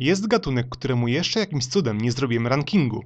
Jest gatunek, któremu jeszcze jakimś cudem nie zrobiłem rankingu.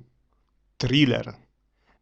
Thriller.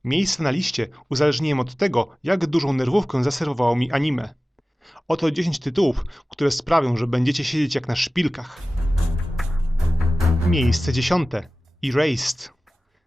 Miejsce na liście uzależniłem od tego, jak dużą nerwówkę zaserwowało mi anime. Oto 10 tytułów, które sprawią, że będziecie siedzieć jak na szpilkach. Miejsce dziesiąte. Erased.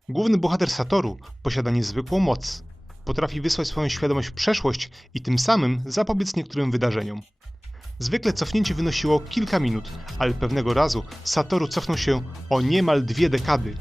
Główny bohater Satoru posiada niezwykłą moc. Potrafi wysłać swoją świadomość w przeszłość i tym samym zapobiec niektórym wydarzeniom. Zwykle cofnięcie wynosiło kilka minut, ale pewnego razu Satoru cofnął się o niemal dwie dekady.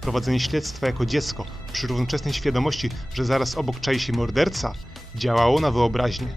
Prowadzenie śledztwa jako dziecko, przy równoczesnej świadomości, że zaraz obok czai się morderca, działało na wyobraźnię.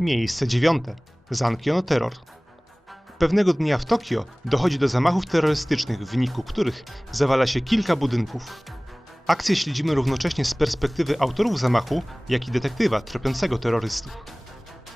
Miejsce dziewiąte. Zankiono Terror. Pewnego dnia w Tokio dochodzi do zamachów terrorystycznych, w wyniku których zawala się kilka budynków. Akcję śledzimy równocześnie z perspektywy autorów zamachu, jak i detektywa tropiącego terrorystów.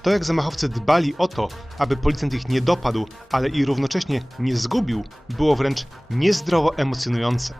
To jak zamachowcy dbali o to, aby policjant ich nie dopadł, ale i równocześnie nie zgubił, było wręcz niezdrowo emocjonujące.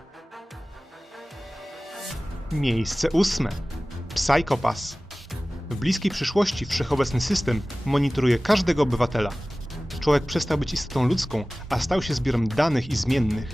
Miejsce ósme. Psychopass. W bliskiej przyszłości wszechobecny system monitoruje każdego obywatela. Człowiek przestał być istotą ludzką, a stał się zbiorem danych i zmiennych.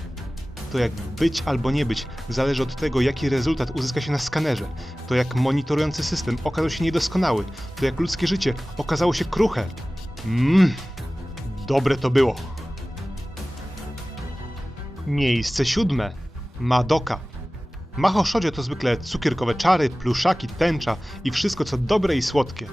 To jak być albo nie być zależy od tego, jaki rezultat uzyska się na skanerze. To jak monitorujący system okazał się niedoskonały. To jak ludzkie życie okazało się kruche. Mmm, dobre to było. Miejsce siódme. Madoka. Maho Shoujo to zwykle cukierkowe czary, pluszaki, tęcza i wszystko co dobre i słodkie.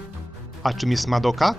A czym jest Madoka?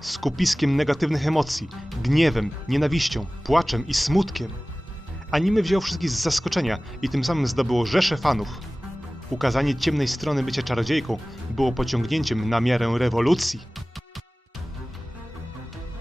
Skupiskiem negatywnych emocji, gniewem, nienawiścią, płaczem i smutkiem. Anime wziął wszystkich z zaskoczenia i tym samym zdobyło rzesze fanów. Ukazanie ciemnej strony bycia czarodziejką było pociągnięciem na miarę rewolucji.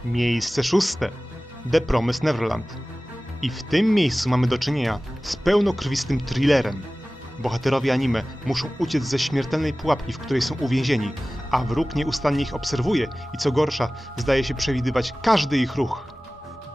Miejsce szóste. The Promised Neverland. I w tym miejscu mamy do czynienia z pełnokrwistym thrillerem. Bohaterowie anime muszą uciec ze śmiertelnej pułapki, w której są uwięzieni, a wróg nieustannie ich obserwuje i co gorsza, zdaje się przewidywać każdy ich ruch.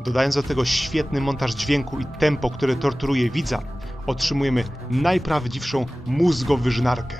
Dodając do tego świetny montaż dźwięku i tempo, które torturuje widza, otrzymujemy najprawdziwszą mózgowyżynarkę.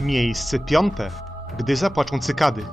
Miejsce piąte. Gdy zapłaczą cykady.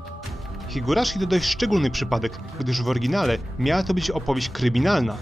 Higurashi to dość szczególny przypadek, gdyż w oryginale miała to być opowieść kryminalna,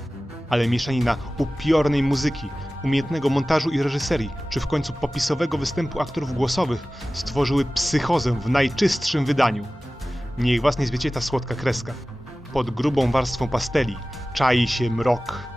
ale mieszanina upiornej muzyki, umiejętnego montażu i reżyserii, czy w końcu popisowego występu aktorów głosowych stworzyły psychozę w najczystszym wydaniu. Niech was nie zwiecie ta słodka kreska. Pod grubą warstwą pasteli czai się mrok.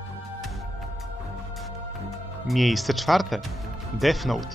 Miejsce czwarte. Death Note.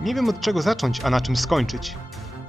Nie wiem od czego zacząć, a na czym skończyć.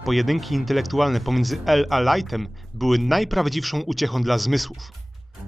Pojedynki intelektualne pomiędzy L a Lightem były najprawdziwszą uciechą dla zmysłów.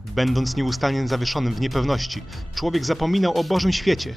Będąc nieustannie zawieszonym w niepewności, człowiek zapominał o Bożym świecie.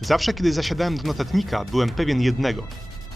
Zawsze, kiedy zasiadałem do notatnika, byłem pewien jednego.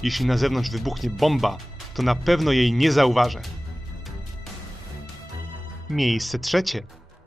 Jeśli na zewnątrz wybuchnie bomba, to na pewno jej nie zauważę. Miejsce trzecie.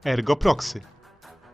Ergo Proxy.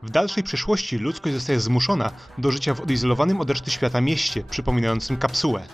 W dalszej przyszłości ludzkość zostaje zmuszona do życia w odizolowanym od reszty świata mieście, przypominającym kapsułę.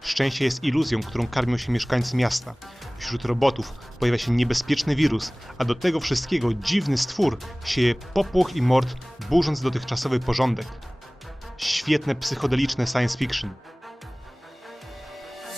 Szczęście jest iluzją, którą karmią się mieszkańcy miasta. Wśród robotów pojawia się niebezpieczny wirus, a do tego wszystkiego dziwny stwór sieje popłoch i mord, burząc dotychczasowy porządek. Świetne psychodeliczne science fiction.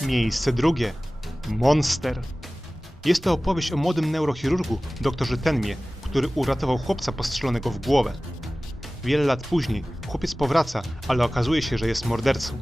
Miejsce drugie. Monster. Jest to opowieść o młodym neurochirurgu, doktorze Tenmie, który uratował chłopca postrzelonego w głowę. Wiele lat później chłopiec powraca, ale okazuje się, że jest mordercą.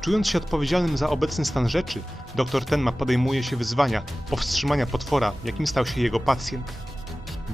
Czując się odpowiedzialnym za obecny stan rzeczy, dr Tenma podejmuje się wyzwania powstrzymania potwora, jakim stał się jego pacjent.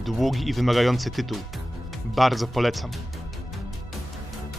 Długi i wymagający tytuł. Bardzo polecam.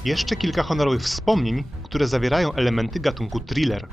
Jeszcze kilka honorowych wspomnień, które zawierają elementy gatunku thriller.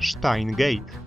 Steingate.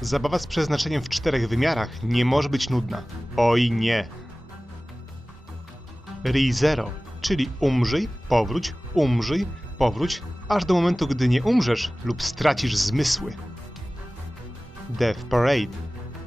Zabawa z przeznaczeniem w czterech wymiarach nie może być nudna. Oj nie. ReZero, czyli umrzyj, powróć, umrzyj, powróć, aż do momentu, gdy nie umrzesz lub stracisz zmysły. Death Parade.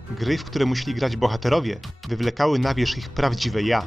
Gry, w które musieli grać bohaterowie, wywlekały na wierzch ich prawdziwe ja.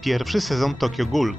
Pierwszy sezon Tokyo Ghoul,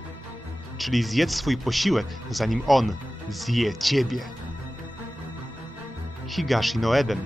czyli zjedz swój posiłek, zanim on zje ciebie. Higashi no Eden.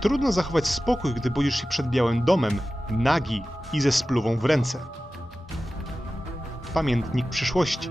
Trudno zachować spokój, gdy budzisz się przed białym domem, nagi i ze spluwą w ręce. Pamiętnik przyszłości.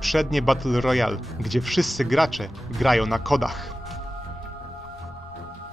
Przednie Battle Royale, gdzie wszyscy gracze grają na kodach.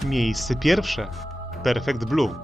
Miejsce pierwsze. Perfect Blue.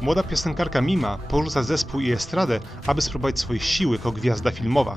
Młoda piosenkarka Mima porzuca zespół i estradę, aby spróbować swojej siły jako gwiazda filmowa.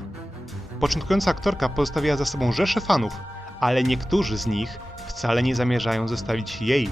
Początkująca aktorka pozostawiła za sobą rzesze fanów, ale niektórzy z nich wcale nie zamierzają zostawić jej.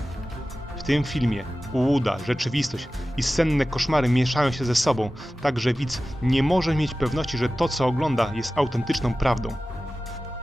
W tym filmie ułuda, rzeczywistość i senne koszmary mieszają się ze sobą, tak że widz nie może mieć pewności, że to co ogląda jest autentyczną prawdą.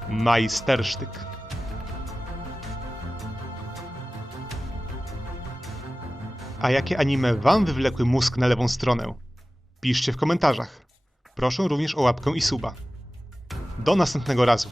Majstersztyk. A jakie anime wam wywlekły mózg na lewą stronę? Piszcie w komentarzach. Proszę również o łapkę i suba. Do następnego razu.